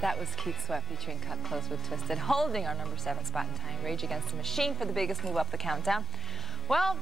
That was Keith Sweat featuring Kut Klose with Twisted, holding our number seven spot in time. Rage Against the Machine for the biggest move up the countdown. Well,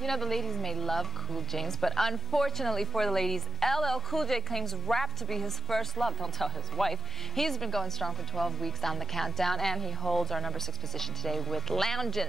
you know, the ladies may love Cool James, but unfortunately for the ladies, LL Cool J claims rap to be his first love. Don't tell his wife. He's been going strong for 12 weeks on the countdown, and he holds our number six position today with Loungin'.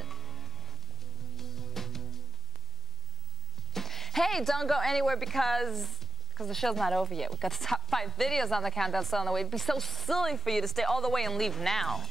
Hey, don't go anywhere because because the show's not over yet. We've got the top five videos on the countdown still on the way. It'd be so silly for you to stay all the way and leave now.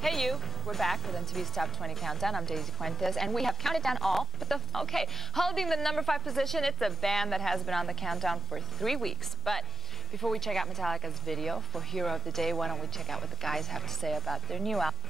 Hey you, we're back with MTV's Top 20 Countdown. I'm Daisy Fuentes, and we have counted down all but the, okay, holding the number five position, it's a band that has been on the countdown for three weeks. But before we check out Metallica's video for Hero of the Day, why don't we check out what the guys have to say about their new album.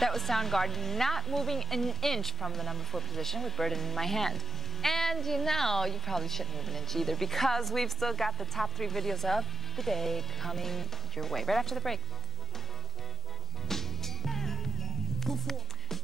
That was Soundgarden not moving an inch from the number four position with Burden in My Hand. And you know, you probably shouldn't move an inch either because we've still got the top three videos of the day coming your way right after the break.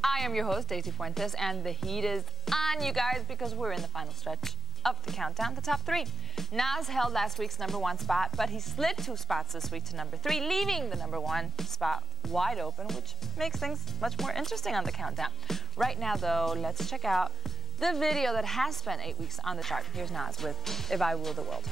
I am your host, Daisy Fuentes, and the heat is on, you guys, because we're in the final stretch of the countdown, the top three. Nas held last week's number one spot, but he slid two spots this week to number three, leaving the number one spot wide open, which makes things much more interesting on the countdown. Right now, though, let's check out the video that has spent eight weeks on the chart. Here's Nas with If I Rule the World.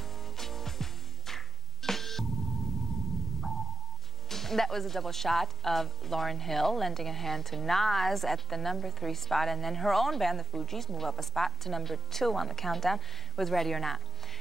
That was a double shot of Lauryn Hill lending a hand to Nas at the number three spot, and then her own band, the Fugees, move up a spot to number two on the countdown with Ready or Not.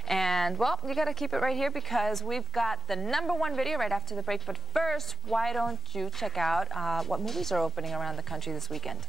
And, well, you got to keep it right here because we've got the number one video right after the break. But first, why don't you check out uh, what movies are opening around the country this weekend?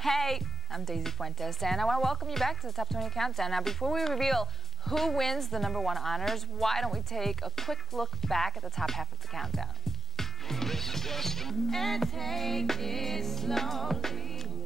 Hey, I'm Daisy Fuentes, and I want to welcome you back to the Top 20 Countdown. Now, before we reveal who wins the number one honors, why don't we take a quick look back at the top half of the countdown?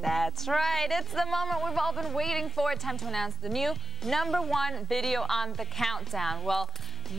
That's right. It's the moment we've all been waiting for. Time to announce the new number one video on the countdown. Well,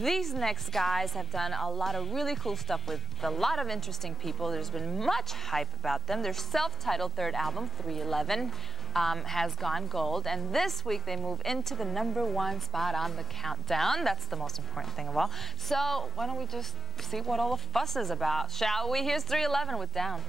these next guys have done a lot of really cool stuff with a lot of interesting people. There's been much hype about them. Their self-titled third album, 311, um, has gone gold. And this week they move into the number one spot on the countdown. That's the most important thing of all. So why don't we just see what all the fuss is about, shall we? Here's 311 with Down.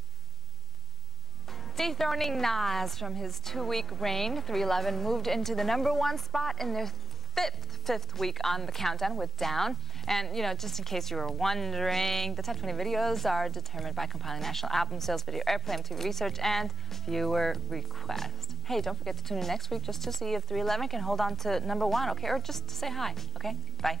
Dethroning Nas from his two-week reign, 311 moved into the number one spot in their fifth, fifth week on the countdown with Down. And, you know, just in case you were wondering, the top 20 videos are determined by compiling national album sales, video airplay, MTV research, and viewer requests. Hey, don't forget to tune in next week just to see if 311 can hold on to number one, okay? Or just to say hi, okay? Bye.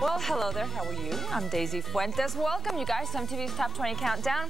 Well, hello there. How are you? I'm Daisy Fuentes. Welcome, you guys, to MTV's Top 20 Countdown.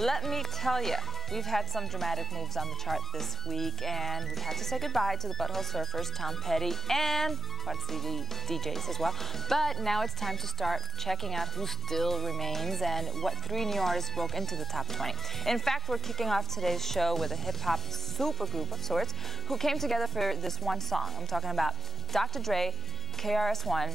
Let me tell you, we've had some dramatic moves on the chart this week, and we've had to say goodbye to the Butthole Surfers, Tom Petty, and Quad City DJs as well. But now it's time to start checking out who still remains and what three new artists broke into the top 20. In fact, we're kicking off today's show with a hip-hop supergroup of sorts who came together for this one song. I'm talking about Dr. Dre, KRS-One,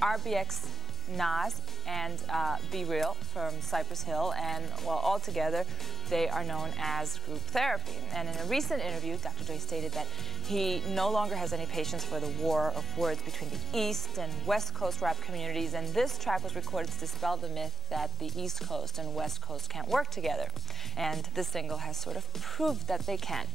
RBX Nas and uh, B-Real from Cypress Hill, and well, all together, they are known as Group Therapy. And in a recent interview, Dr. Dre stated that he no longer has any patience for the war of words between the East and West Coast rap communities, and this track was recorded to dispel the myth that the East Coast and West Coast can't work together. And this single has sort of proved that they can.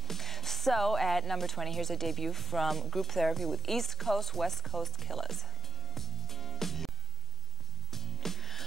So at number 20, here's a debut from Group Therapy with East Coast, West Coast Killers.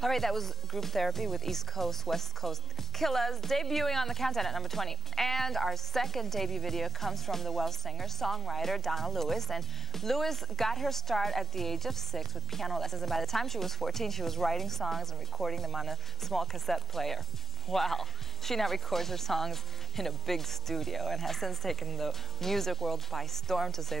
All right, that was Group Therapy with East Coast, West Coast Killers, debuting on the countdown at number 20. And our second debut video comes from the Welsh singer-songwriter Donna Lewis. And Lewis got her start at the age of six with piano lessons. And by the time she was 14, she was writing songs and recording them on a small cassette player. Wow. She now records her songs in a big studio and has since taken the music world by storm, to say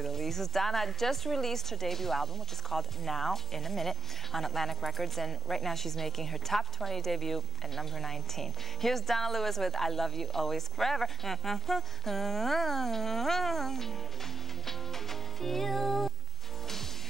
the least. Donna just released her debut album, which is called Now in a Minute, on Atlantic Records, and right now she's making her top 20 debut at number 19. Here's Donna Lewis with I Love You Always Forever.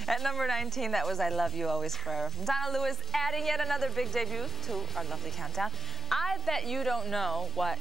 At number 19, that was I Love You Always Forever from Donna Lewis, adding yet another big debut to our lovely countdown. I bet you don't know what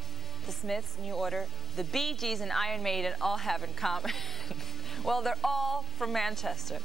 the Smiths, New Order, the Bee Gees, and Iron Maiden all have in common. well, they're all from Manchester.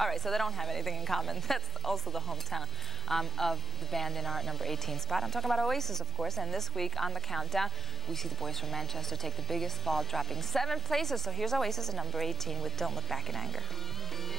All right, so they don't have anything in common. That's also the hometown um, of the band in our number 18 spot. I'm talking about Oasis, of course, and this week on the countdown, we see the boys from Manchester take the biggest fall, dropping seven places. So here's Oasis at number 18 with Don't Look Back in Anger.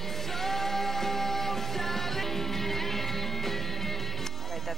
Show!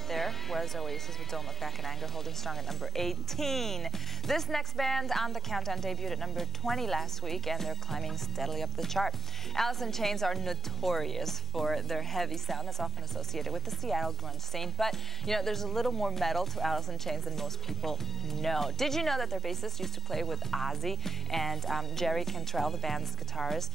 There was Oasis with Don't Look Back in Anger holding strong at number 18. This next band on the countdown debuted at number 20 last week and they're climbing steadily up the chart. Alice in Chains are notorious for their heavy sound that's often associated with the Seattle grunge scene, but you know, there's a little more metal to Alice in Chains than most people know. Did you know that their bassist used to play with Ozzy and um, Jerry Cantrell, the band's guitarist,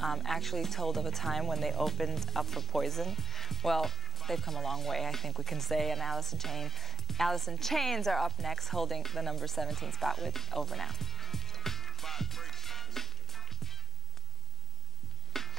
um, actually told of a time when they opened up for Poison? Well, they've come a long way, I think we can say. And Alice in Chains, Alice in Chains are up next, holding the number 17 spot with Over Now.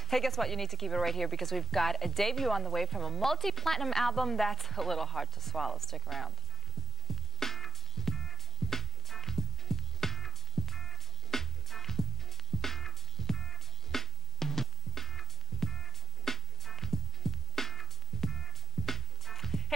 Hey, guess what? You need to keep it right here because we've got a debut on the way from a multi-platinum album that's a little hard to swallow. Stick around.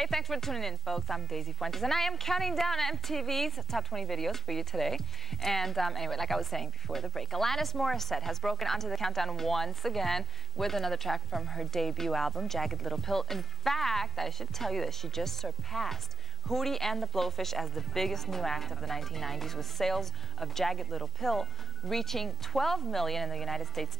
Hey, thanks for tuning in, folks. I'm Daisy Fuentes, and I am counting down MTV's top 20 videos for you today. And um, anyway, like I was saying before the break, Alanis Morissette has broken onto the countdown once again with another track from her debut album, Jagged Little Pill. In fact, I should tell you that she just surpassed Hootie and the Blowfish as the biggest new act of the 1990s, with sales of Jagged Little Pill reaching 12 million in the United States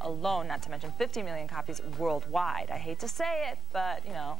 alone, not to mention 50 million copies worldwide. I hate to say it, but, you know,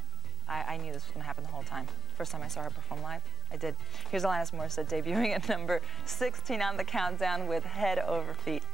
I, I knew this was going to happen the whole time. First time I saw her perform live, I did. Here's Alanis Morissette debuting at number 16 on the countdown with Head Over Feet.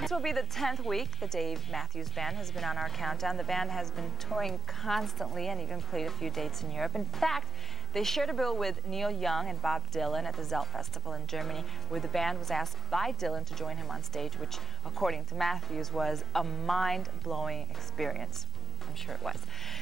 This will be the 10th week the Dave Matthews Band has been on our countdown. The band has been touring constantly and even played a few dates in Europe. In fact, they shared a bill with Neil Young and Bob Dylan at the Zelt Festival in Germany, where the band was asked by Dylan to join him on stage, which, according to Matthews, was a mind-blowing experience. I'm sure it was.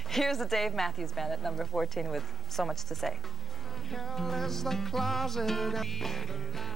Here's the Dave Matthews Band at number 14 with so much to say.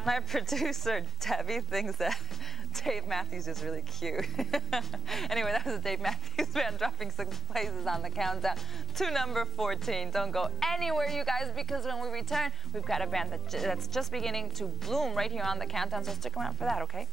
My producer, Debbie, thinks that Dave Matthews is really cute. anyway, that was the Dave Matthews Band dropping six places on the countdown to number 14. Don't go anywhere, you guys, because when we return, we've got a band that, that's just beginning to bloom right here on the countdown, so stick around for that, okay?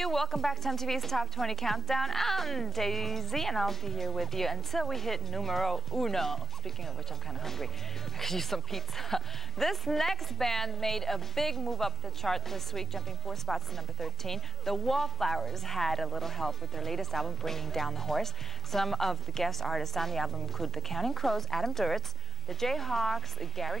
You, welcome back to MTV's Top 20 Countdown. I'm Daisy, and I'll be here with you until we hit numero uno. Speaking of which, I'm kind of hungry. I could use some pizza. This next band made a big move up the chart this week, jumping four spots to number 13. The Wallflowers had a little help with their latest album, Bringing Down the Horse. Some of the guest artists on the album include the Counting Crows, Adam Duritz, the Jayhawks, Gary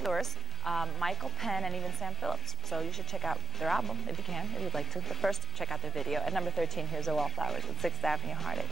Louris, um, Michael Penn, and even Sam Phillips. So you should check out their album if you can, if you'd like to. But first, check out their video. At number 13, here's The Wallflowers with 6th Avenue Heartache.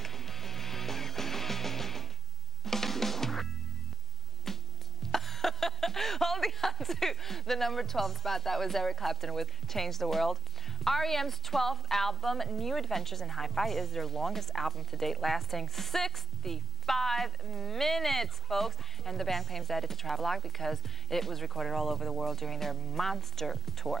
Holding on to the number 12 spot, that was Eric Clapton with Change the World. REM's 12th album, New Adventures in Hi-Fi, is their longest album to date, lasting 65 minutes, folks. And the band claims that it's a travelogue because it was recorded all over the world during their Monster Tour.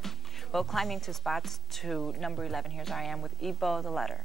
Well, climbing two spots to number 11, here's REM with E-Bow the Letter.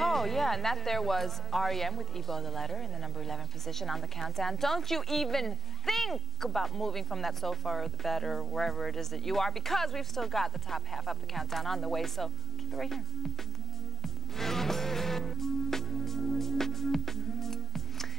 Oh, yeah, and that there was REM with E-Bow the Letter in the number 11 position on the countdown. Don't you even think about moving from that sofa or the bed or wherever it is that you are because we've still got the top half of the countdown on the way, so keep it right here.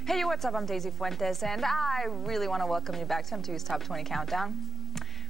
Hey, what's up? I'm Daisy Fuentes, and I really want to welcome you back to MTV's Top 20 Countdown.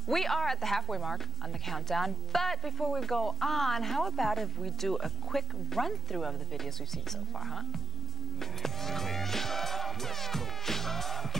We are at the halfway mark on the countdown, but before we go on, how about if we do a quick run through of the videos we've seen so far, huh?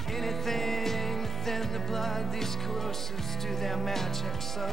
Anything within the blood, these corrosives do their magic, so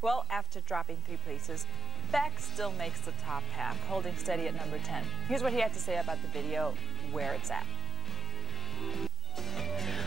Well, after dropping three places, Beck still makes the top half, holding steady at number 10. Here's what he had to say about the video, where it's at.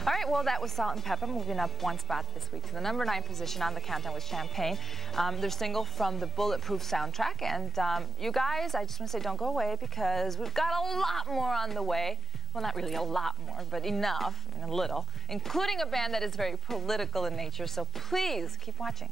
All right, well, that was Salt-N-Pepa moving up one spot this week to the number nine position on the countdown with Champagne. Um, their single from the Bulletproof soundtrack. And um, you guys, I just want to say don't go away because we've got a lot more on the way. Well, not really a lot more, but enough, a little, including a band that is very political in nature. So please keep watching.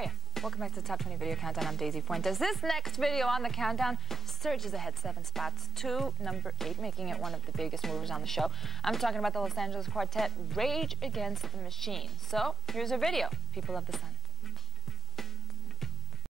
You? Welcome back to the Top 20 Video Countdown. I'm Daisy Fuentes. This next video on the countdown surges ahead seven spots to number eight, making it one of the biggest movers on the show. I'm talking about the Los Angeles quartet Rage Against the Machine. So here's our video, People of the Sun.